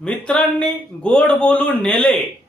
मित्रांनी गोड बोलून नेले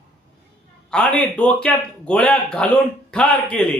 आणि डोक्यात गोळ्या घालून ठार केले.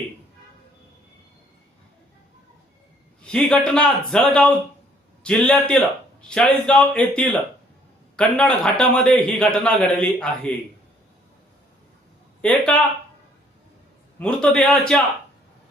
ही घटना जळगाव जिल्ह्यातील चाळीसगाव येथील कन्नड घाटामध्ये ही घटना घडली आहे. एका मृतदेहाच्या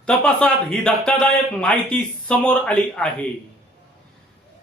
तपासात ही धक्कादायक माहिती समोर आली आहे.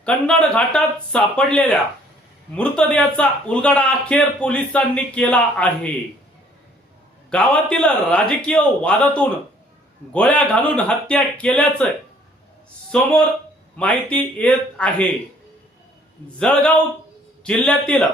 कन्नड घाटात सापडलेल्या मृतदेहाचा उलगडा अखेर पोलिसांनी केला आहे. गावातील राजकीय वादातून गोळ्या घालून हत्या केल्याचं समोर माहिती येत आहे. जळगाव जिल्ह्यातील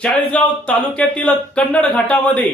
चाळीसगाव तालुक्यातील कन्नड घाटामध्ये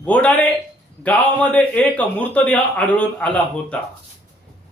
बोडारे गावामध्ये एक मृतदेह आढळून आला होता.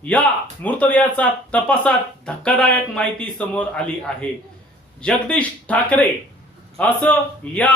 या मृतदेहाचा तपासात धक्कादायक माहिती समोर आली आहे. जगदीश ठाकरे असं या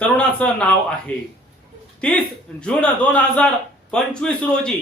तरुणाचं नाव आहे. तीस जून दोन हजार पंचवीस रोजी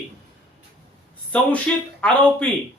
संशयित आरोपी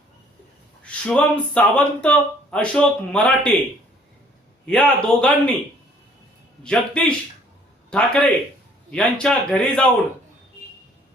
शुभम सावंत अशोक मराठे या दोघांनी जगदीश ठाकरे यांच्या घरी जाऊन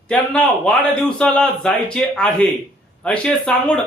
त्यांना वाढदिवसाला जायचे आहे असे सांगून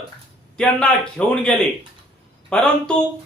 त्यांना घेऊन गेले. परंतु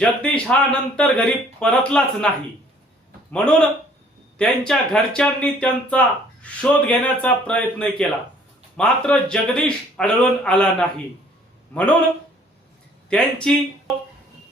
जगदीश हा नंतर घरी परतलाच नाही. म्हणून त्यांच्या घरच्यांनी त्यांचा शोध घेण्याचा प्रयत्न केला. मात्र जगदीश आढळून आला नाही. म्हणून त्यांची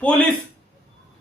पोलीस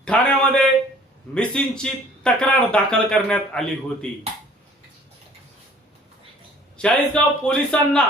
ठाण्यामध्ये मिसिंगची तक्रार दाखल करण्यात आली होती. चाळीसगाव पोलिसांना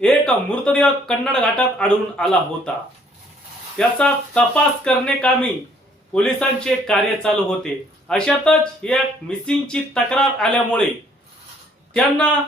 एक मृतदेह कन्नड घाटात आढळून आला होता. त्याचा तपास करणे कामी पोलिसांचे कार्य चालू होते. अशातच एक मिसिंगची तक्रार आल्यामुळे त्यांना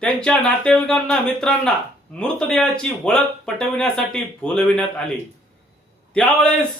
त्यांच्या नातेवाईकांना मित्रांना मृतदेहाची ओळख पटविण्यासाठी बोलविण्यात आले. त्यावेळेस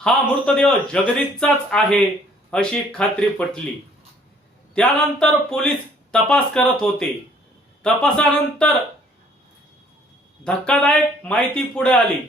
हा मृतदेह जगदीशचाच आहे अशी खात्री पटली. त्यानंतर पोलीस तपास करत होते. तपासानंतर धक्कादायक माहिती पुढे आली.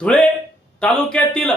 धुळे तालुक्यातील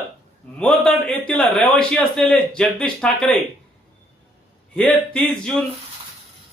मोरदंड येथील रहिवाशी असलेले जगदीश ठाकरे हे तीस जून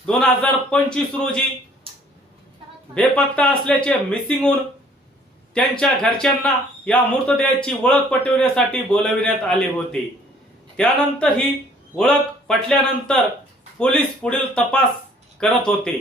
दोन हजार पंचवीस रोजी बेपत्ता असल्याचे मिसिंग होऊन त्यांच्या घरच्यांना या मृतदेहाची ओळख पटविण्यासाठी बोलविण्यात आले होते. त्यानंतर ही ओळख पटल्यानंतर पोलीस पुढील तपास करत होते.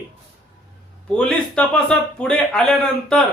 पोलीस तपासात पुढे आल्यानंतर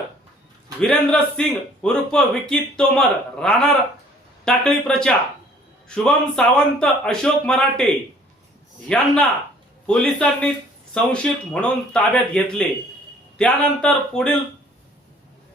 वीरेंद्र सिंग उर्फ विकी तोमर राहणार टाकळी प्रचा शुभम सावंत अशोक मराठे यांना पोलिसांनी संशयित म्हणून ताब्यात घेतले. त्यानंतर पुढील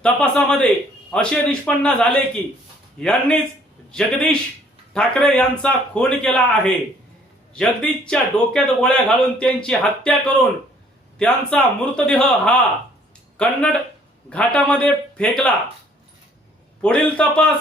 तपासामध्ये असे निष्पन्न झाले की यांनीच जगदीश ठाकरे यांचा खून केला आहे. जगदीशच्या डोक्यात गोळ्या घालून त्यांची हत्या करून त्यांचा मृतदेह हा कन्नड घाटामध्ये फेकला. पुढील तपास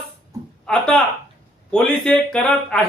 आता पोलिसे हे करत आहे